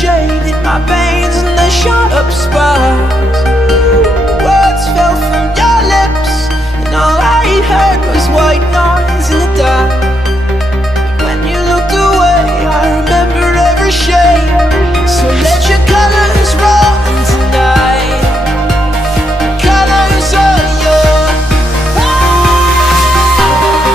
shaded my veins.